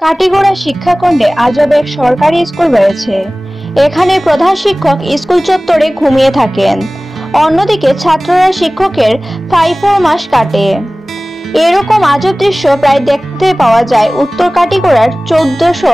কাটিগোড়া শিক্ষাখণ্ডে আজব এক সরকারি স্কুল রয়েছে। এখানে প্রধান শিক্ষক স্কুল চত্বরে ঘুমিয়ে থাকেন। অন্যদিকে ছাত্ররা শিক্ষকের ফাইফোর মাস কাটে। এরকম আজব দৃশ্য প্রায় দেখতে পাওয়া যায় উত্তর কাটিগোড়ার চোদ্দশো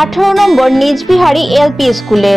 আঠারো নম্বর নিজবিহারি এলপি স্কুলে।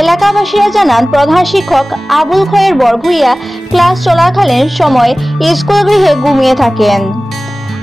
এলাকাবাসীরা জানান, প্রধান শিক্ষক আবুল খয়ের বরভুইয়া ক্লাস চলাকালীন সময় স্কুল গৃহে ঘুমিয়ে থাকেন।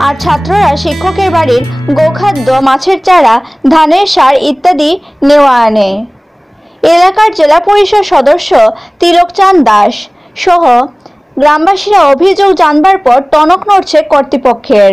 আর ছাত্ররা শিক্ষকের বাড়ির গোখাদ্য মাছের চারা ধানের সার ইত্যাদি নেওয়া আনে। এলাকার জেলা পরিষদ সদস্য তিলকচাঁদ দাস সহ গ্রামবাসীরা অভিযোগ জানবার পর টনক নড়ছে কর্তৃপক্ষের।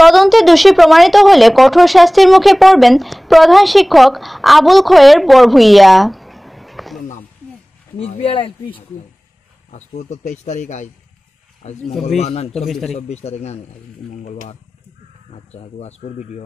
তদন্তে দোষী প্রমাণিত হলে কঠোর শাস্তির মুখে পড়বেন প্রধান শিক্ষক আবুল খয়ের বরভুইয়া। এলপি স্কুল আজকে তো তেইশ তারিখ আজ আজ চব্বিশ, মঙ্গলবার না চব্বিশ তারিখ। চব্বিশ তারিখ না আজ মঙ্গলবার আচ্ছা তো আজকের ভিডিও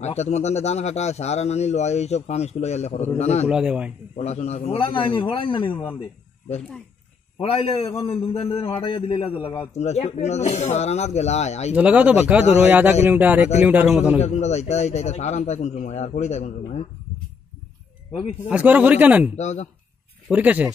আচ্ছা তোমার তাহলে দান খাটা সারা নানি লোয়া এইসব কাম স্কুলে গেলে খরচ না খোলা দেওয়াই পড়াশোনার কোনো ফোড়া নাইনি ফোড়াই নানি তোমার দে বেশ, ফোড়াইলে এখন দুমদান দিন ফাটাইয়া দিলে লাগতো লাগা তোমরা স্কুল- তোমরা তো সারানাথ গেলাই আই- লাগাও তো বাক্কা ধরো ওই আধা কিলোমিটার এক কিলোমিটারের মতন হবে। তোমরা যাইতা যাইতা যাইতা সারান তাই কোন সময় আর পড়ি তাই কোন সময় হ্যাঁ? রবি আজকে ওরা পরীক্ষা নানি যাও যাও পরীক্ষা শেষ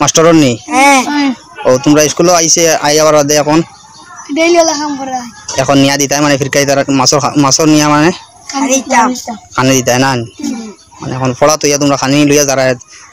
মাস্টরর নি ও তোমরা স্কুলে আইছে আই আবার বাদে এখন? এখন নিয়া দিতাই মানে ফিরকাই তারা মাছর মাছর নিয়া মানে? খানি দিতাই না মানে এখন পড়া তো ইয়া তোমরা খানি লইয়া যারা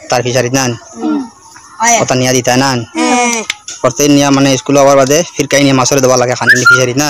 তার ফিসারিত না ওটা নিয়া দিতাই না করতে নিয়া মানে স্কুলে আবার বাদে ফিরকাই নিয়ে মাছরে দেওয়া লাগে খানি ফিসারিত না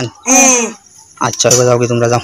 আচ্ছা এবার যাও কি তোমরা যাও।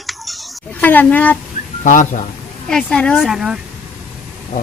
ও।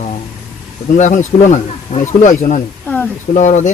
তো তোমরা এখন স্কুলে না মানে স্কুলে আইছো না স্কুলে আবার বাদে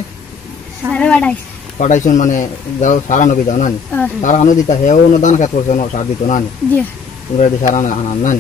পড়াইছো মানে যাও সারা নবী যাও না সারা আনো দিতা হেও অনুদান খাত করছ না সার দিত না তোমরা যদি সারা না আনান না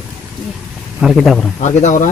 আর কিতা করা? আর কিতা করা?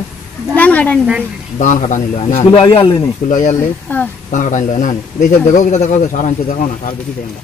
দান খাটা নিল না স্কুলে আইয়া আনলেনি স্কুলে আইয়ালে দান খাটা নিল না দেখো কিতা দেখো সার আনছে দেখো না সার দেখি আমরা